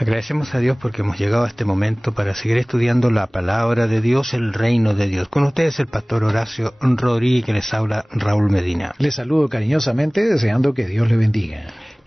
Agradecemos a Dios porque hemos llegado a este momento para seguir estudiando la palabra de Dios, el reino de Dios. Con ustedes el pastor Horacio Rodríguez que les habla Raúl Medina. Les saludo cariñosamente deseando que Dios le bendiga.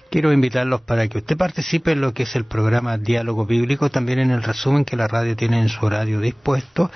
Quiero invitarlos para que usted participe en lo que es el programa Diálogo Bíblico, también en el resumen que la radio tiene en su horario dispuesto,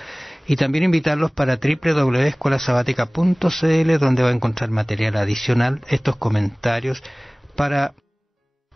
y también invitarlos para www.escuelasabatica.cl donde va a encontrar material adicional, estos comentarios para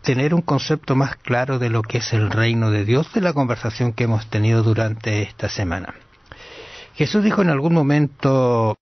tener un concepto más claro de lo que es el reino de Dios de la conversación que hemos tenido durante esta semana. Jesús dijo en algún momento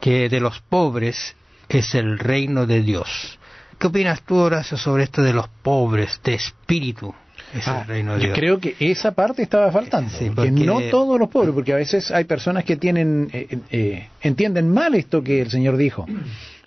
que de los pobres es el reino de Dios. ¿Qué opinas tú, Horacio, sobre esto de los pobres, de espíritu? Es el ah, reino de Dios. Creo que esa parte estaba faltando. Que no todos los pobres, porque a veces hay personas que tienen, eh, eh, entienden mal esto que el Señor dijo.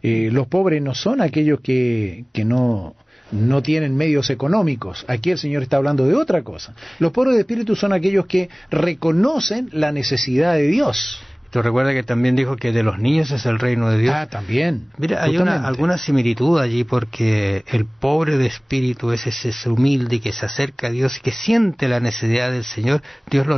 Eh, los pobres no son aquellos que, que no no tienen medios económicos. Aquí el Señor está hablando de otra cosa. Los pobres de espíritu son aquellos que reconocen la necesidad de Dios. Tú recuerda que también dijo que de los niños es el reino de Dios. Ah, también. Mira, hay una, alguna similitud allí porque el pobre de espíritu es ese humilde que se acerca a Dios y que siente la necesidad del Señor, Dios lo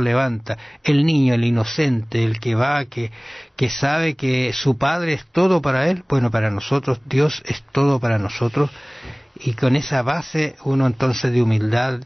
levanta. El niño, el inocente, el que va, que, que sabe que su Padre es todo para él, bueno, para nosotros Dios es todo para nosotros y con esa base uno entonces de humildad,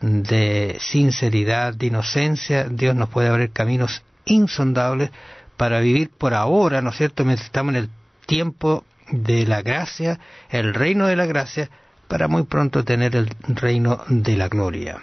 de sinceridad, de inocencia, Dios nos puede abrir caminos insondables para vivir por ahora, ¿no es cierto? Estamos en el tiempo de la gracia, el reino de la gracia, para muy pronto tener el reino de la gloria.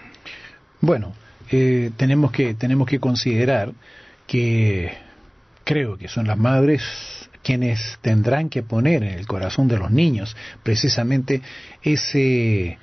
Bueno, eh, tenemos que tenemos que considerar que creo que son las madres quienes tendrán que poner en el corazón de los niños precisamente ese,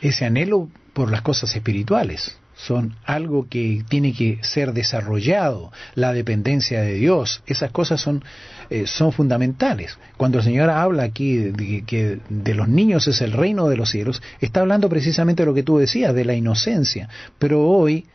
ese anhelo por las cosas espirituales. Son algo que tiene que ser desarrollado, la dependencia de Dios, esas cosas son, eh, son fundamentales. Cuando el Señor habla aquí de que de los niños es el reino de los cielos, está hablando precisamente de lo que tú decías, de la inocencia. Pero hoy,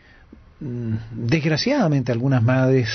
mm, desgraciadamente, algunas madres,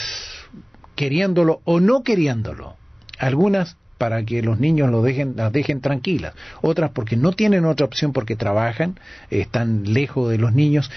queriéndolo o no queriéndolo, algunas para que los niños lo dejen, las dejen tranquilas, otras porque no tienen otra opción porque trabajan, están lejos de los niños,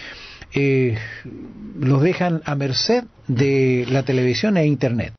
eh, los dejan a merced de la televisión e internet.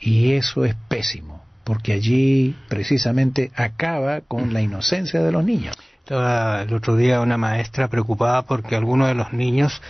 Y eso es pésimo, porque allí precisamente acaba con la inocencia de los niños. Estaba el otro día una maestra preocupada porque algunos de los niños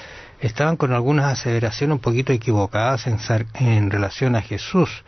estaban con algunas aseveraciones un poquito equivocadas en, en relación a Jesús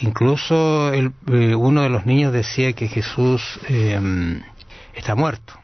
Incluso el, eh, uno de los niños decía que Jesús em, está muerto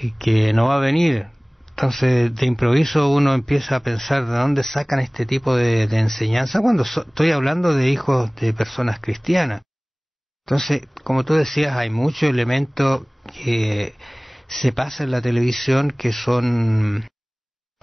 y que no va a venir. Entonces, de improviso uno empieza a pensar de dónde sacan este tipo de, enseñanza cuando estoy hablando de hijos de personas cristianas. Entonces, como tú decías, hay muchos elementos que se pasa en la televisión que son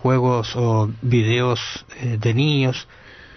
juegos o videos eh, de niños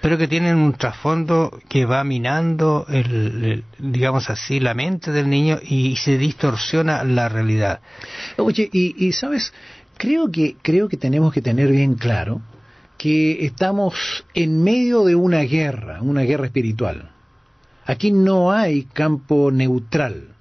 pero que tienen un trasfondo que va minando, el, digamos así, la mente del niño y se distorsiona la realidad. Oye, y, y sabes, creo que, creo que tenemos que tener bien claro que estamos en medio de una guerra, una guerra espiritual. Aquí no hay campo neutral.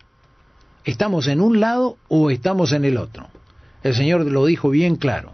Estamos en un lado o estamos en el otro. El Señor lo dijo bien claro.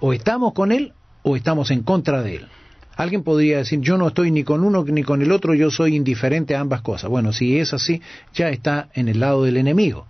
O estamos con Él o estamos en contra de Él. Alguien podría decir, yo no estoy ni con uno ni con el otro, yo soy indiferente a ambas cosas. Bueno, si es así, ya está en el lado del enemigo.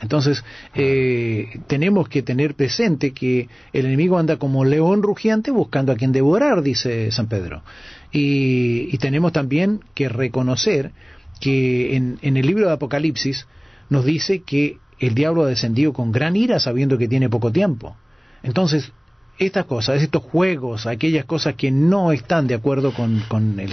Entonces, eh, tenemos que tener presente que el enemigo anda como león rugiente buscando a quien devorar, dice San Pedro. Y, tenemos también que reconocer que en, en el libro de Apocalipsis nos dice que el diablo ha descendido con gran ira sabiendo que tiene poco tiempo. Entonces, estas cosas, estos juegos, aquellas cosas que no están de acuerdo con, el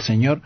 Señor,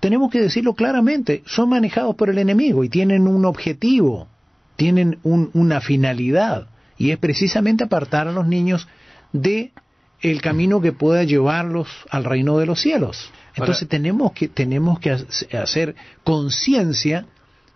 tenemos que decirlo claramente, son manejados por el enemigo y tienen un objetivo, tienen una finalidad, y es precisamente apartar a los niños de el camino que pueda llevarlos al reino de los cielos. Entonces tenemos que tenemos que hacer conciencia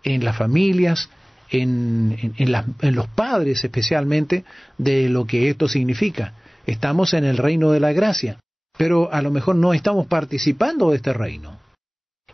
en las familias, en, los padres especialmente, de lo que esto significa estamos en el reino de la gracia, pero a lo mejor no estamos participando de este reino.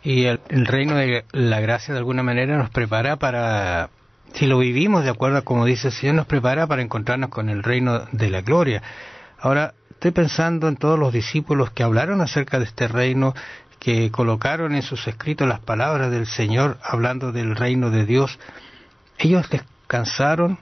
Y el, reino de la gracia de alguna manera nos prepara para si lo vivimos de acuerdo a como dice el Señor, nos prepara para encontrarnos con el reino de la gloria. Ahora, estoy pensando en todos los discípulos que hablaron acerca de este reino, que colocaron en sus escritos las palabras del Señor hablando del reino de Dios. Ellos descansaron,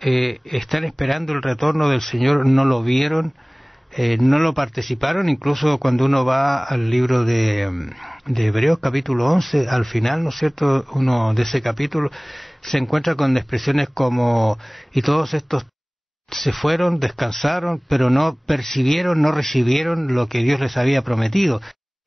eh, están esperando el retorno del Señor, no lo vieron, eh, no lo participaron, incluso cuando uno va al libro de, de Hebreos capítulo 11, al final, ¿no es cierto?, uno de ese capítulo se encuentra con expresiones como y todos estos se fueron, descansaron, pero no percibieron, no recibieron lo que Dios les había prometido.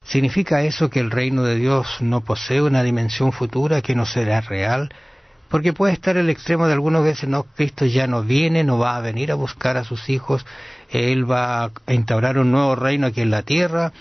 ¿Significa eso que el reino de Dios no posee una dimensión futura, que no será real? Porque puede estar el extremo de algunos veces, no, Cristo ya no viene, no va a venir a buscar a sus hijos, Él va a instaurar un nuevo reino aquí en la tierra,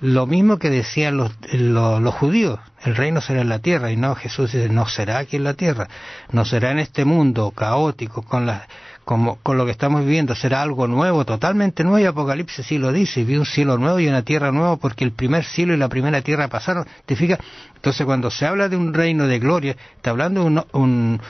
lo mismo que decían los, los, judíos, el reino será en la tierra, y no, Jesús dice, no será aquí en la tierra, no será en este mundo caótico, con, la, como, con lo que estamos viviendo, será algo nuevo, totalmente nuevo, y Apocalipsis sí lo dice, vi un cielo nuevo y una tierra nueva, porque el primer cielo y la primera tierra pasaron, ¿te fijas? Entonces cuando se habla de un reino de gloria, está hablando de un, un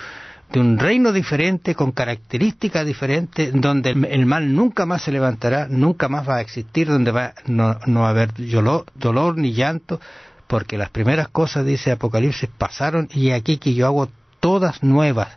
de un reino diferente, con características diferentes, donde el mal nunca más se levantará, nunca más va a existir, donde va, no, no va a haber dolor, dolor ni llanto, porque las primeras cosas, dice Apocalipsis, pasaron y aquí que yo hago todas nuevas,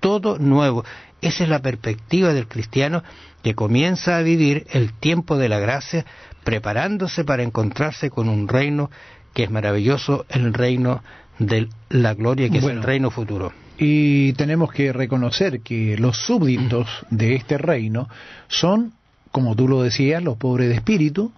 todo nuevo. Esa es la perspectiva del cristiano que comienza a vivir el tiempo de la gracia, preparándose para encontrarse con un reino que es maravilloso, el reino de la gloria, que es el reino futuro. Y tenemos que reconocer que los súbditos de este reino son, como tú lo decías, los pobres de espíritu,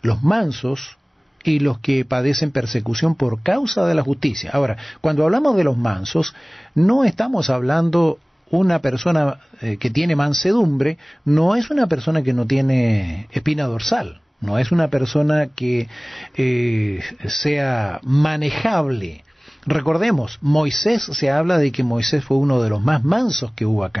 los mansos y los que padecen persecución por causa de la justicia. Ahora, cuando hablamos de los mansos, no estamos hablando una persona eh, que tiene mansedumbre, no es una persona que no tiene espina dorsal, no es una persona que eh, sea manejable Recordemos, Moisés se habla de que Moisés fue uno de los más mansos que hubo acá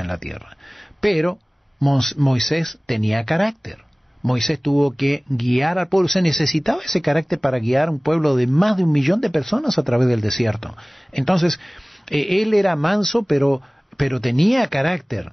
en la tierra, pero Moisés tenía carácter. Moisés tuvo que guiar al pueblo, se necesitaba ese carácter para guiar a un pueblo de más de un millón de personas a través del desierto. Entonces, eh, él era manso, pero, pero tenía carácter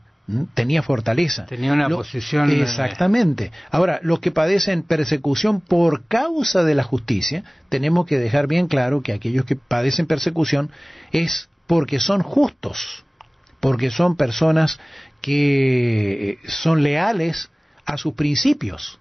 tenía fortaleza. Tenía una posición. Eh, exactamente. Ahora, los que padecen persecución por causa de la justicia, tenemos que dejar bien claro que aquellos que padecen persecución es porque son justos, porque son personas que son leales a sus principios.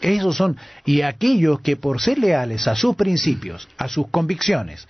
Esos son. Y aquellos que por ser leales a sus principios, a sus convicciones,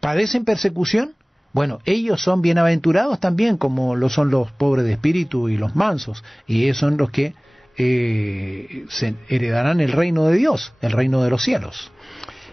padecen persecución, bueno, ellos son bienaventurados también, como lo son los pobres de espíritu y los mansos, y ellos son los que eh, se heredarán el reino de Dios, el reino de los cielos.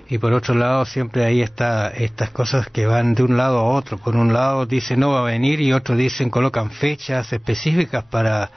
Y por otro lado, siempre ahí está estas cosas que van de un lado a otro. Por un lado dicen no va a venir y otros dicen colocan fechas específicas para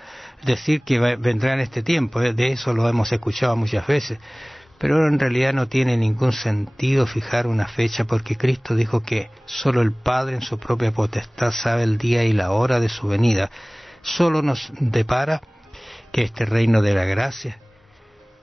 decir que vendrá en este tiempo. De eso lo hemos escuchado muchas veces pero en realidad no tiene ningún sentido fijar una fecha porque Cristo dijo que solo el Padre en su propia potestad sabe el día y la hora de su venida. Solo nos depara que este reino de la gracia,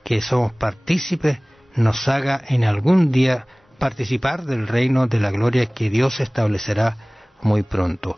que somos partícipes, nos haga en algún día participar del reino de la gloria que Dios establecerá muy pronto.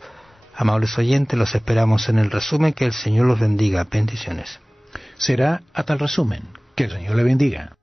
Amables oyentes, los esperamos en el resumen. Que el Señor los bendiga. Bendiciones. Será hasta el resumen. Que el Señor le bendiga.